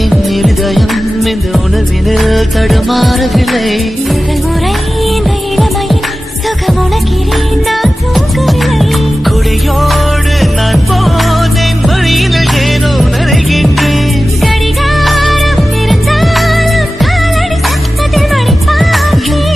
என் இருதயம் இந்த உணர்வினில் தடுமாறவில்லை. கொடையோடு நான் போனேன் வழியினில் ஏனோ நனைகின்றேன்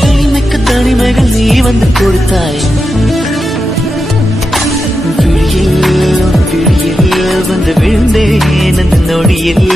தனிமைக்கு தனிமைகள் நீ வந்து கொடுத்தாய். விழியில் விழியில் வந்து விழுந்தேன் அந்த நொடியில்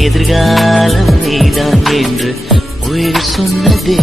எதிர்காலம் நீதான் என்று உயிர் சொன்னதே.